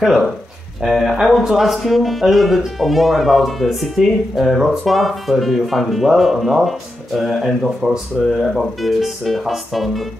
Hello. Uh, I want to ask you a little bit more about the city, uh, Wrocław. Uh, do you find it well or not? Uh, and of course, uh, about this uh, Haston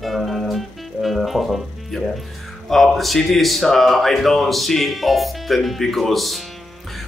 hotel. Yep. Yeah. the cities I don't see often because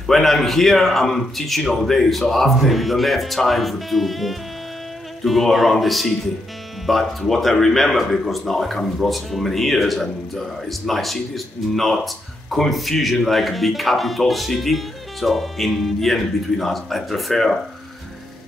when I'm here, I'm teaching all day. So after we don't have time for to yeah. to go around the city. But what I remember, because now I come in Brussels for many years, and it's nice city. It's not confusion like a big capital city. So in the end, between us, I prefer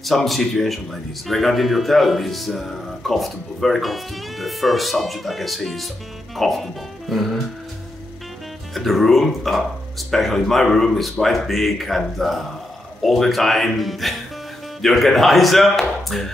some situation like this. Regarding the hotel, it is uh, comfortable, very comfortable. The first subject I can say is comfortable. Mm -hmm. The room, uh, especially my room, is quite big and uh, all the time the organizer yeah.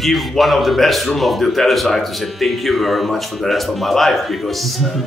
give one of the best room of the hotel, so I have to say thank you very much for the rest of my life because uh,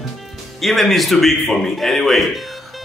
even it's too big for me. Anyway,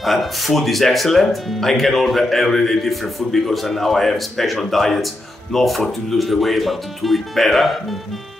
uh, food is excellent. Mm. I can order every day different food because now I have special diets, not for to lose the weight, but to do it better. Mm -hmm.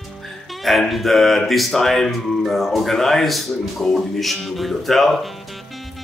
And uh, this time uh, organized in coordination with hotel,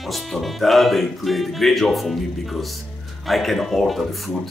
Hospital they create a great job for me because I can order the food,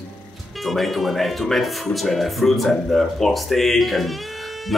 tomato when I have tomato, fruits when I have fruits, mm -hmm. and uh, pork steak and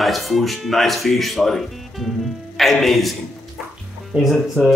nice fish, nice fish. Sorry, mm-hmm. amazing. Is it uh,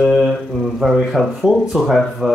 very helpful to have uh,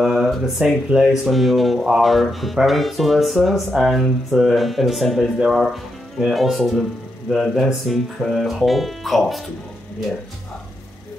the same place when you are preparing two lessons and uh, in the same place there are uh, also the, the dancing uh, hall? Comfortable. Yeah.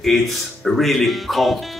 It's really comfortable.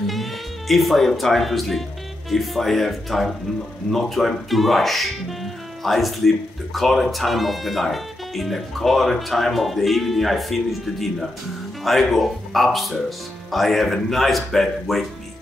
Mm -hmm. If I have time to sleep, if I have time not time to rush, mm -hmm. I sleep the correct time of the night. In the correct time of the evening, I finish the dinner. Mm -hmm. I go upstairs I have a nice bed wake me.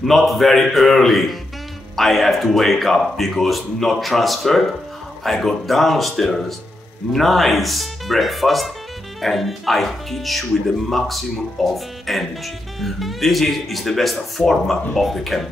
Not very early I have to wake up because not transferred. I go downstairs, nice breakfast, and I teach with the maximum of energy. Mm -hmm. This is, is the best format of the camp.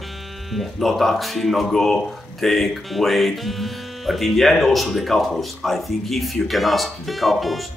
Yeah. No taxi, no go, take, wait. Mm -hmm. But in the end, also the couples. I think if you can ask the couples,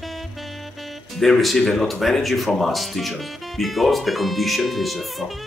they receive a lot of energy from us teachers because the conditions is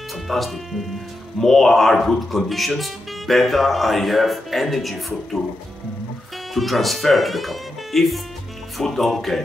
fantastic. Mm -hmm. More are good conditions, better I have energy for to mm -hmm. to transfer to the couple. If food okay,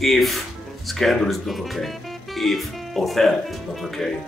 if schedule is not okay, if hotel is not okay,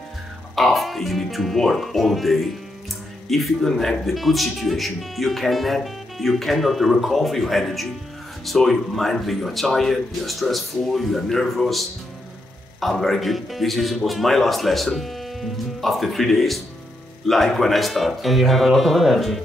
after you need to work all day, if you don't have the good situation, you cannot you cannot recover your energy so you mind that you are tired, you are stressful, you are nervous. I'm very good. This is, was my last lesson mm -hmm. after three days, like when I start. And you have a lot of energy.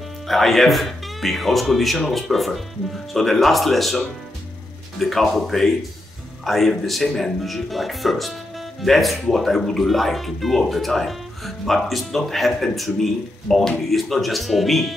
I have because condition was perfect. Mm -hmm. So the last lesson, the couple pay, I have the same energy like first. That's what I would like to do all the time. But it's not happened to me only. It's not just for me.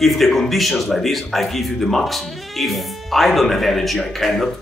If the conditions like this, I give you the maximum. If yeah. I don't have energy, I cannot.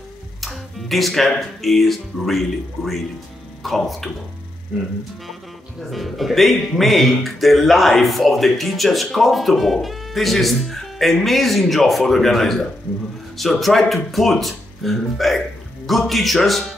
This camp is really, really comfortable. Mm -hmm. okay. They make the life of the teachers comfortable. This mm -hmm. is mm-hmm. amazing job for the organizer. Mm -hmm. So try to put mm-hmm. Good teachers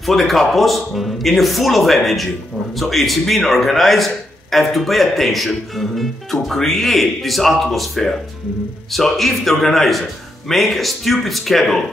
for the couples mm-hmm. in a full of energy. So it's been organized have to pay attention mm -hmm. to create this atmosphere. Mm -hmm. So if the organizer make a stupid schedule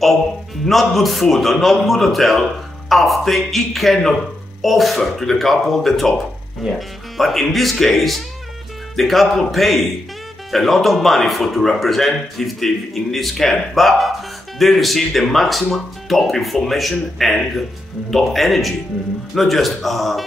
of not good food or not good hotel after he cannot offer to the couple the top. Yeah. But in this case, the couple pay a lot of money for to representative in this camp, but they receive the maximum top information and mm -hmm. top energy. Mm -hmm. Not just uh,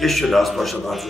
jeszcze raz proszę bardzo.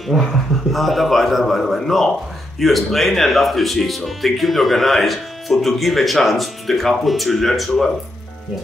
ah, dawaj, dawaj, dawaj. No, you explain and after you see. So thank you to organize for to give a chance to the couple to learn so well. Yeah.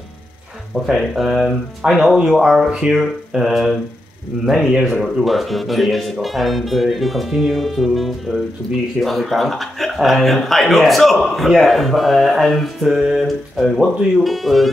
Okay. Um, I know you are here uh, many years ago. You were here many years ago, and uh, you continue to uh, to be here on the camp. And, I hope yeah, so. yeah. Uh, and uh, uh, what do you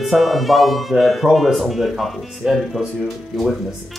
tell about the progress of the couples? Yeah, because you you witness it.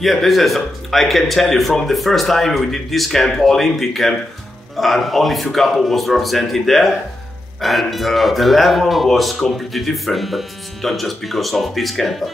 Yeah, this is. I can tell you from the first time we did this camp, Olimp camp, and only few couple was representing there, and uh, the level was completely different. But not just because of this camp,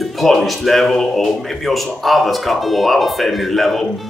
the Polish level, or maybe also others couple or other family level,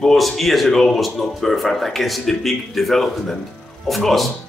was years ago was not perfect. I can see the big development, of course,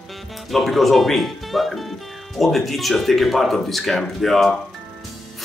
not because of me, but um, all the teachers taking part of this camp. They are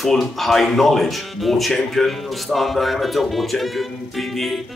full high knowledge, world champion standard amateur, world champion PD.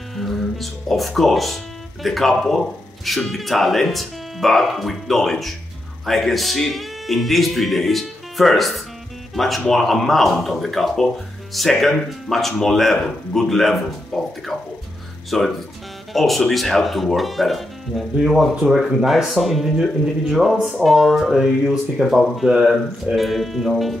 So of course, the couple should be talent, but with knowledge. I can see in these three days, first, much more amount of the couple. Second, much more level, good level of the couple. So it, also this helped to work better. Yeah. Do you want to recognize some individu- individuals, or uh, you speak about the, uh, you know?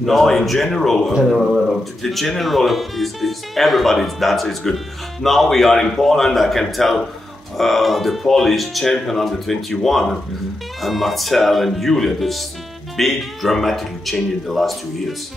No, in general, uh, General the general is, is everybody's dance is good. Now we are in Poland. I can tell uh, the Polish champion under 21, and Marcel and Julia. This big dramatically change in the last two years,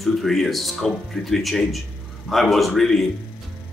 two three years. It's completely changed. I was really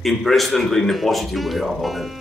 impressed in a positive way about them.